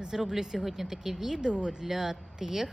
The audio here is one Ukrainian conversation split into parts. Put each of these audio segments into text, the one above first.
Зроблю сьогодні таке відео для тих,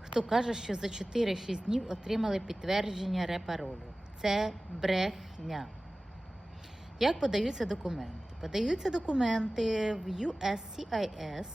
хто каже, що за 4-6 днів отримали підтвердження репаролю. Це брехня. Як подаються документи? Подаються документи в USCIS,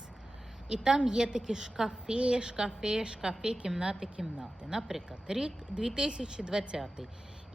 і там є такі шкафи, шкафи, шкафи, кімнати, кімнати. Наприклад, рік 2020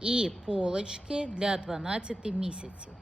і полочки для 12 місяців.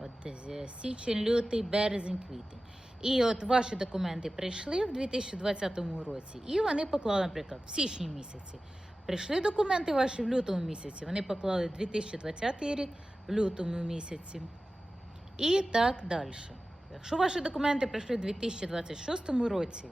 От січень, лютий, березень, квітень. І от ваші документи прийшли в 2020 році, і вони поклали, наприклад, в січні місяці. Прийшли документи ваші в лютому місяці. Вони поклали 2020 рік в лютому місяці. І так далі. Якщо ваші документи прийшли в 2026 році,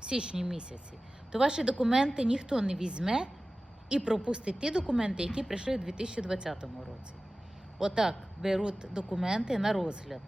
в січні місяці, то ваші документи ніхто не візьме і пропустить ті документи, які прийшли в 2020 році. Отак беруть документи на розгляд.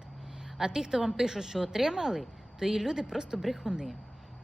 А ті, хто вам пишуть, що отримали, то і люди просто брехуни.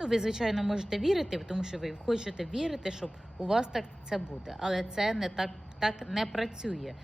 Ну, ви, звичайно, можете вірити, тому що ви хочете вірити, щоб у вас так це буде. Але це не так, так не працює.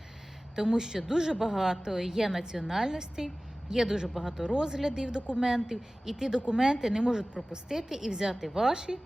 Тому що дуже багато є національностей, є дуже багато розглядів документів, і ті документи не можуть пропустити і взяти ваші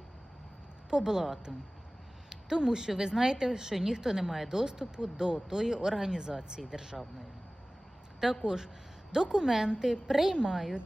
по блату. Тому що ви знаєте, що ніхто не має доступу до тої організації державної. Також документи приймають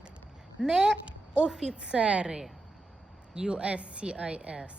не офіцери USCIS,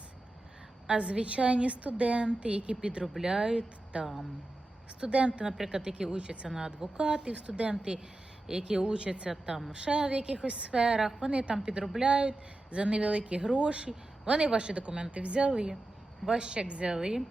а звичайні студенти, які підробляють там. Студенти, наприклад, які учаться на адвокатів, студенти, які учаться там ще в якихось сферах, вони там підробляють за невеликі гроші. Вони ваші документи взяли, ваш чек взяли,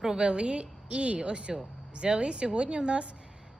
провели і ось о, взяли сьогодні у нас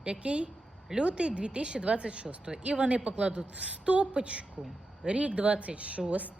який лютий 2026. І вони покладуть в стопочку рік 26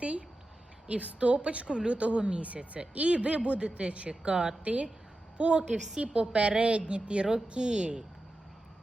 і в стопочку в лютого місяця. І ви будете чекати, поки всі попередні ті роки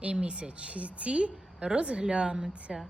і місяці розглянуться.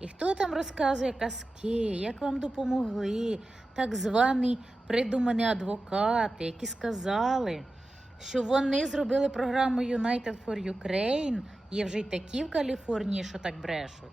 І хто там розказує казки, як вам допомогли так звані придумані адвокати, які сказали, що вони зробили програму United for Ukraine. Є вже й такі в Каліфорнії, що так брешуть.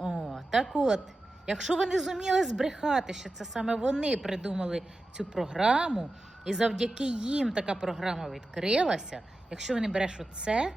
О, так от, якщо вони зуміли збрехати, що це саме вони придумали цю програму, і завдяки їм така програма відкрилася, якщо вони брешуть це,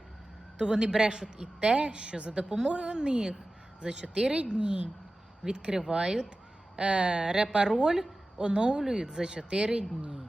то вони брешуть і те, що за допомогою них за 4 дні відкривають е, репароль, оновлюють за 4 дні.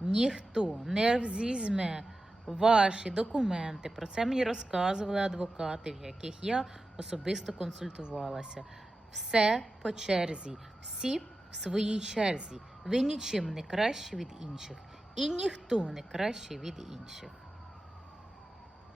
Ніхто не взізьме ваші документи. Про це мені розказували адвокати, в яких я особисто консультувалася. Все по черзі, всі в своїй черзі. Ви нічим не кращі від інших, і ніхто не кращий від інших.